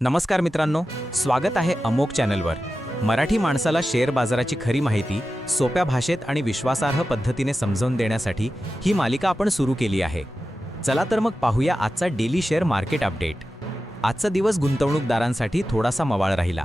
नमस्कार मित्रांनो स्वागत आहे अमोक चॅनलवर. मराठी माणसाला शेअर बाजाराची खरी माहिती सोप्या भाषेत आणि विश्वासार्ह पद्धतीने समजावून देण्यासाठी ही मालिका आपण सुरू केली आहे. चला तर मग पाहूया आजचा डेली शेअर मार्केट अपडेट. आजचा दिवस गुंतवणूकदारांसाठी थोडासा मवाळ राहिला.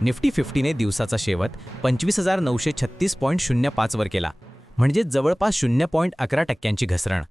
निफ्टी फिफ्टीने दिवसाचा शेवट पंचवीस हजार नऊशे छत्तीस पॉईंट शून्य पाचवर केला. म्हणजे जवळपास शून्य पॉईंट अकरा टक्क्यांची घसरण.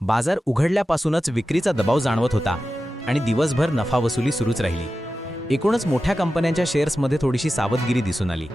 बाजार उघडल्यापासूनच विक्रीचा दबाव जाणवत होता. आणि दिवसभर नफा वसुली सुरूच राहिली. एकूणच मोठ्या कंपन्यांच्या शेअर्समध्ये थोडीशी सावधगिरी दिसून आली.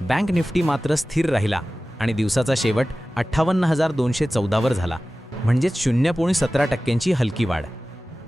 बँक निफ्टी मात्र स्थिर राहिला आणि दिवसाचा शेवट अठ्ठावन्न हजार दोनशे चौदावर झाला. म्हणजेच शून्य पोणी सतरा टक्क्यांची हलकी वाढ.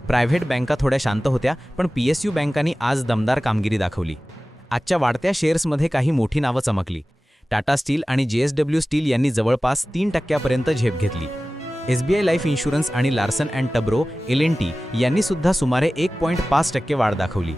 प्रायव्हेट बँका थोड्या शांत होत्या पण पी एस यू बँकांनी आज दमदार कामगिरी दाखवली. आजच्या वाढत्या शेअर्समध्ये काही मोठी नावं चमकली. टाटा स्टील आणि जे एस डब्ल्यू स्टील यांनी जवळपास तीन टक्क्यापर्यंत झेप घेतली. एसबीआय लाईफ इन्शुरन्स आणि Larsen and Toubro L N T यांनी सुद्धा सुमारे एक पॉईंट पाच टक्के वाढ दाखवली.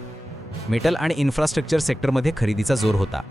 मेटल आणि इन्फ्रास्ट्रक्चर सेक्टरमध्ये खरेदीचा जोर होता.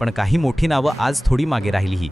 पण काही मोठी नावं आज थोडी मागे राहिलीही.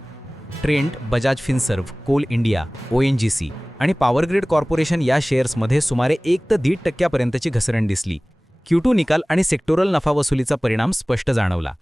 Trent Bajaj Finserv Coal India O N G C आणि पॉवर ग्रिड कॉर्पोरेशन या शेअर्समध्ये सुमारे एक ते दीड टक्क्यापर्यंतची घसरण दिसली. क्यूटू निकाल आणि सेक्टोरल नफा वसुलीचा परिणाम स्पष्ट जाणवला.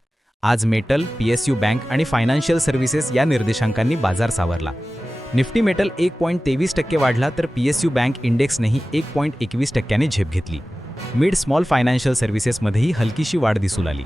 आज metal P S U bank आणि फायनान्शियल सर्व्हिसेस या निर्देशांकांनी बाजार सावरला. निफ्टी मेटल एक पॉईंट तेवीस टक्के वाढला तर पी एस यू बँक इंडेक्सनेही एक पॉईंट एकवीस टक्क्याने झेप घेतली. मिड स्मॉल फायनान्शियल सर्व्हिसेसमध्येही हलकीशी वाढ दिसू लागली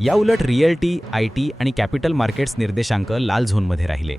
या उलट रिअल्टी आय टी आणि कॅपिटल मार्केट्स निर्देशांक लाल झोनमध्ये राहिले.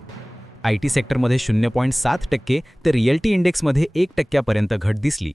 आय टी सेक्टरमध्ये शून्य पॉईंट सात टक्के तर रिअल्टी इंडेक्समध्ये एक टक्क्यापर्यंत घट दिसली.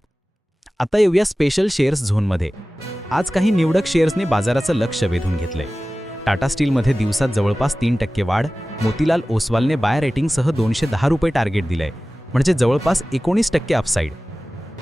आता येऊया स्पेशल शेअर्स झोनमध्ये. आज काही निवडक शेअर्सने बाजाराचं लक्ष वेधून घेतलंय. टाटा स्टीलमध्ये दिवसात जवळपास तीन टक्के वाढ मोतीलाल ओसवालने बाय रेटिंगसह दोनशे दहा रुपये टार्गेट दिलंय म्हणजे जवळपास एकोणीस टक्के अपसाईड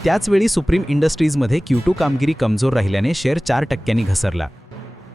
त्याचवेळी सुप्रीम इंडस्ट्रीजमध्ये क्यू टू कामगिरी कमजोर राहिल्याने शेअर चार टक्क्यांनी घसरला.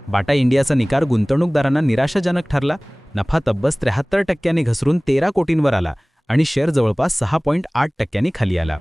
बाटा इंडियाचा निकार गुंतवणूकदारांना निराशाजनक ठरला नफा तब्बस त्र्याहत्तर टक्क्यांनी घसरून तेरा कोटींवर आला आणि शेअर जवळपास सहा पॉईंट आठ टक्क्यांनी खाली आला.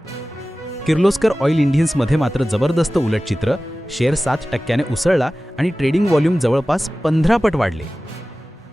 किर्लोस्कर ऑइल इंडियन्समध्ये मात्र जबरदस्त उलट चित्र शेअर सात टक्क्याने उसळला आणि ट्रेडिंग व्हॉल्यूम जवळपास पंधरा पट वाढले.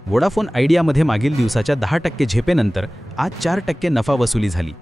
वोडाफोन आयडियामध्ये मागील दिवसाच्या दहा टक्के झेपेनंतर आज चार टक्के नफा वसुली झाली.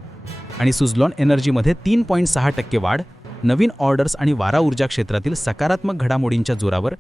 आणि सुझलॉन एनर्जीमध्ये तीन पॉईंट सहा टक्के वाढ नवीन ऑर्डर्स आणि वारा ऊर्जा क्षेत्रातील सकारात्मक घडामोडींच्या जोरावर.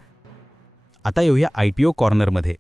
आता येऊया आय पी ओ कॉर्नरमध्ये.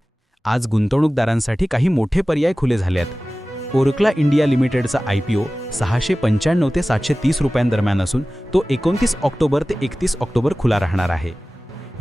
आज गुंतवणूकदारांसाठी काही मोठे पर्याय खुले झाले आहेत ओरकला इंडिया लिमिटेडचा आय पी ओ सहाशे पंच्याण्णव ते सातशे तीस रुपयांदरम्यान असून तो एकोणतीस ऑक्टोबर ते एकतीस ऑक्टोबर खुला राहणार आहे.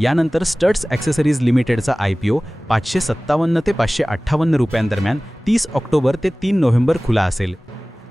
यानंतर स्टड्स ॲक्सेसरीज लिमिटेडचा आय पी ओ पाचशे सत्तावन्न ते पाचशे अठ्ठावन्न रुपयांदरम्यान तीस ऑक्टोबर ते तीन नोव्हेंबर खुला असेल.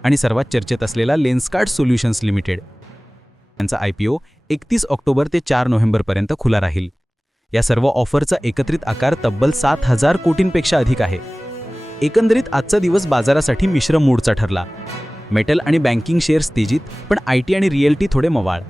आणि सर्वात चर्चेत असलेला लेन्सकार्ड सोल्युशन्स लिमिटेड यांचा आय पी ओ एकतीस ऑक्टोबर ते चार नोव्हेंबरपर्यंत खुला राहील. या सर्व ऑफरचा एकत्रित आकार तब्बल सात हजार कोटींपेक्षा अधिक आहे. एकंदरीत आजचा दिवस बाजारासाठी मिश्र मूडचा ठरला. मेटल आणि बँकिंग शेअर्स तेजीत पण आय टी आणि रिअल्टी थोडे मवाळ.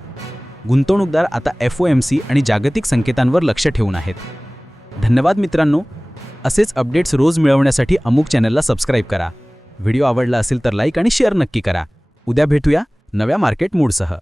गुंतवणूकदार आता एफ ओ एम सी आणि जागतिक संकेतांवर लक्ष ठेवून आहेत. धन्यवाद मित्रांनो. असेच अपडेट्स रोज मिळवण्यासाठी अमुक चॅनलला सबस्क्राईब करा. व्हिडिओ आवडला असेल तर लाईक आणि शेअर नक्की करा. उद्या भेटूया नव्या मार्केट मूडसह.